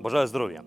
Бажаю здоров'я!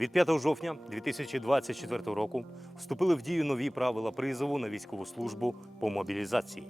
Від 5 жовтня 2024 року вступили в дію нові правила призову на військову службу по мобілізації.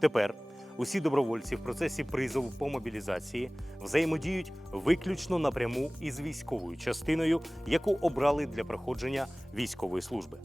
Тепер усі добровольці в процесі призову по мобілізації взаємодіють виключно напряму із військовою частиною, яку обрали для проходження військової служби.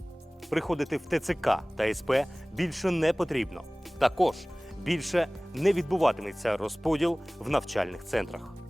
Приходити в ТЦК та СП більше не потрібно. Також більше не відбуватиметься розподіл в навчальних центрах.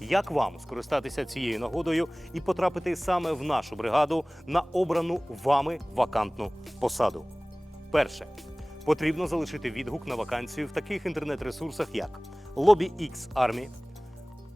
Як вам скористатися цією нагодою і потрапити саме в нашу бригаду на обрану вами вакантну посаду? Перше. Потрібно залишити відгук на вакансію в таких інтернет-ресурсах, як LobbyX Army,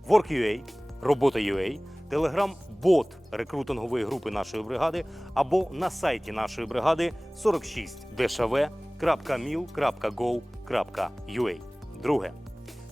Work.ua, Робота.ua, Telegram-бот рекрутингової групи нашої бригади або на сайті нашої бригади 46dshv.mil.go.ua. Друге.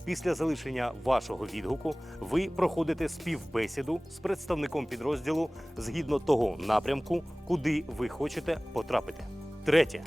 Після залишення вашого відгуку ви проходите співбесіду з представником підрозділу згідно того напрямку, куди ви хочете потрапити. Третє.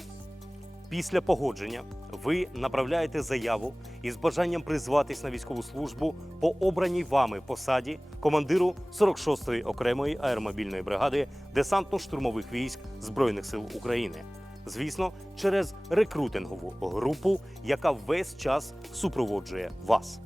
Після погодження ви направляєте заяву із бажанням призватись на військову службу по обраній вами посаді командиру 46-ї окремої аеромобільної бригади десантно-штурмових військ Збройних сил України. Звісно, через рекрутингову групу, яка весь час супроводжує вас.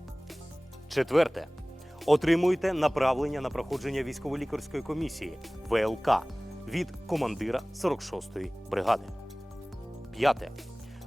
Четверте. Отримуйте направлення на проходження військово-лікарської комісії ВЛК від командира 46-ї бригади. П'яте.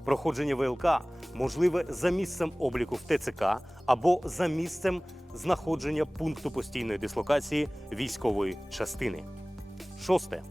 Проходження ВЛК можливе за місцем обліку в ТЦК або за місцем знаходження пункту постійної дислокації військової частини. Шосте.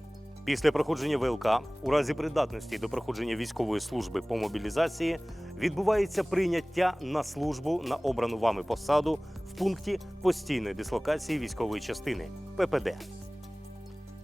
Після проходження ВЛК у разі придатності до проходження військової служби по мобілізації відбувається прийняття на службу на обрану вами посаду в пункті постійної дислокації військової частини ППД.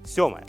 Сьоме.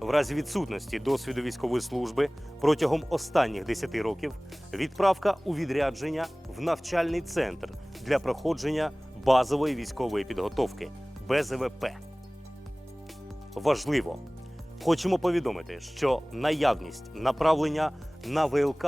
В разі відсутності досвіду військової служби протягом останніх 10 років відправка у відрядження в навчальний центр для проходження базової військової підготовки БЗВП. Важливо. Хочемо повідомити, що наявність направлення на ВЛК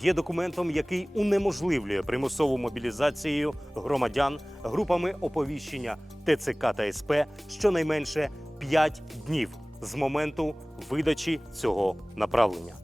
є документом, який унеможливлює примусову мобілізацію громадян групами оповіщення ТЦК та СП щонайменше 5 днів з моменту видачі цього направлення.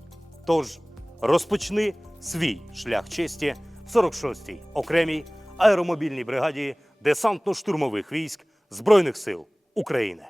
Тож розпочни свій шлях честі в 46-й окремій аеромобільній бригаді десантно-штурмових військ Збройних сил України.